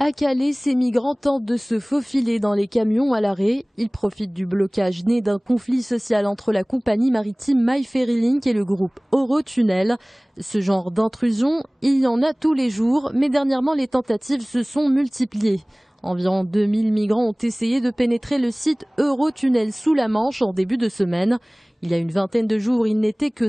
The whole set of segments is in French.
À Calais, ces migrants tentent de se faufiler dans les camions à l'arrêt. Ils profitent du blocage né d'un conflit social entre la compagnie maritime My et le groupe Eurotunnel. Ce genre d'intrusion, il y en a tous les jours, mais dernièrement les tentatives se sont multipliées. Environ 2000 migrants ont essayé de pénétrer le site Eurotunnel sous la Manche en début de semaine. Il y a une vingtaine de jours, il n'était que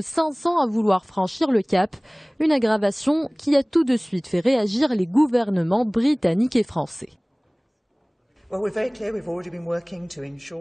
500 à vouloir franchir le cap. Une aggravation qui a tout de suite fait réagir les gouvernements britanniques et français.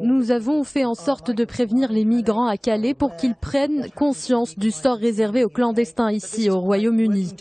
Nous avons fait en sorte de prévenir les migrants à Calais pour qu'ils prennent conscience du sort réservé aux clandestins ici au Royaume-Uni.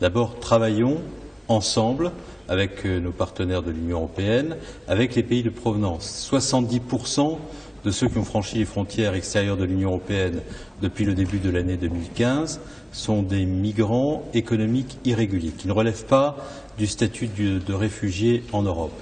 D'abord, travaillons ensemble avec euh, nos partenaires de l'Union européenne, avec les pays de provenance. 70% de ceux qui ont franchi les frontières extérieures de l'Union européenne depuis le début de l'année 2015 sont des migrants économiques irréguliers, qui ne relèvent pas du statut de réfugiés en Europe.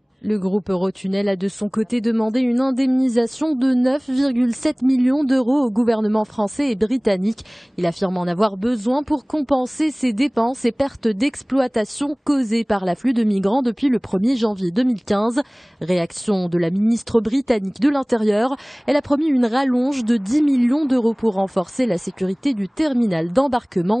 Le groupe Eurotunnel a de son côté demandé une indemnisation de 9,7 millions d'euros au gouvernement français et britannique. Il affirme en avoir besoin pour compenser ses dépenses et pertes d'exploitation causées par l'afflux de migrants depuis le 1er janvier 2015. Réaction de la ministre britannique de l'Intérieur. Elle a promis une rallonge de 10 millions d'euros pour renforcer la sécurité du terminal d'embarquement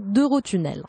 d'Eurotunnel.